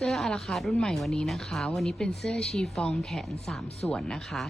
เสื้ออาราคารุ่นใหม่วันนี้นะคะ วันนี้เป็นเสื้อชีฟองแขนสามส่วนนะคะ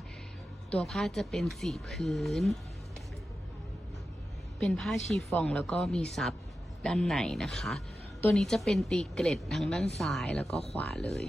ตัวผ้าจะเป็นสีพื้น เป็นผ้าชีฟองแล้วก็มีซับด้านในนะคะ ตัวนี้จะเป็นตีเกล็ดทั้งด้านซ้ายแล้วก็ขวาเลย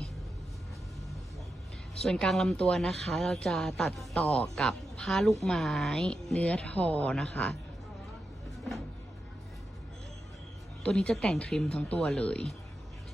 ส่วนกลางลำตัวนะคะ เราจะตัดต่อกับผ้าลูกไม้ เนื้อทอนะคะ ตัวนี้จะแต่งทริมทั้งตัวเลย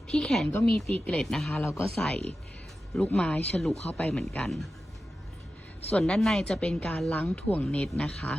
ที่แขนก็มีตีเกล็ดนะคะ แล้วก็ใส่ลูกไม้ฉลุเข้าไปเหมือนกัน ส่วนด้านในจะเป็นการล้างถ่วงเน็ตนะคะ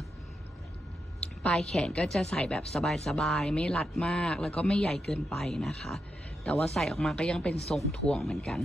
ปลายแขนก็จะใส่แบบสบายๆ ไม่รัดมาก แล้วก็ไม่ใหญ่เกินไปนะคะ แต่ว่าใส่ออกมาก็ยังเป็นทรงถ่วงเหมือนกัน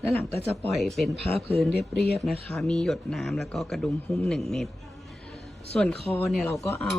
ด้านหลังก็จะปล่อยเป็นผ้าพื้นเรียบๆนะคะ มีหยดน้ำแล้วก็กระดุมหุ้มหนึ่งเม็ด ส่วนคอเนี่ยเราก็เอา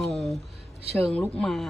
เชิงลูกไม้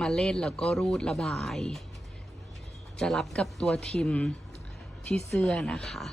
มาเล่นแล้วก็รูดระบาย จะรับกับตัวทิมที่เสื้อนะคะ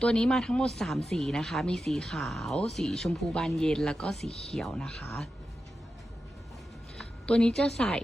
ตัวนี้มาทั้งหมด 3 สีนะคะ มีสีขาว สีชมพูบานเย็นแล้วก็สีเขียวนะคะ ตัวนี้จะใส่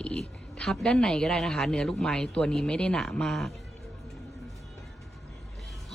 ทับด้านในก็ได้นะคะ เนื้อลูกไม้ตัวนี้ไม่ได้หนามาก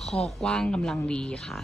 คอกว้างกำลังดีค่ะ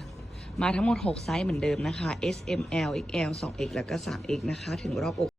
มาทั้งหมด 6 ไซส์เหมือนเดิมนะคะ S M L X L 2 X แล้วก็ 3 X นะคะ ถึงรอบอก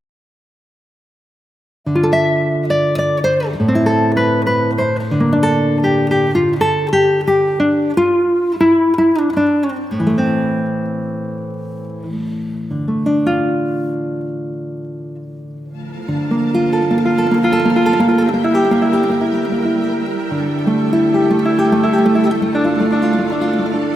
thank you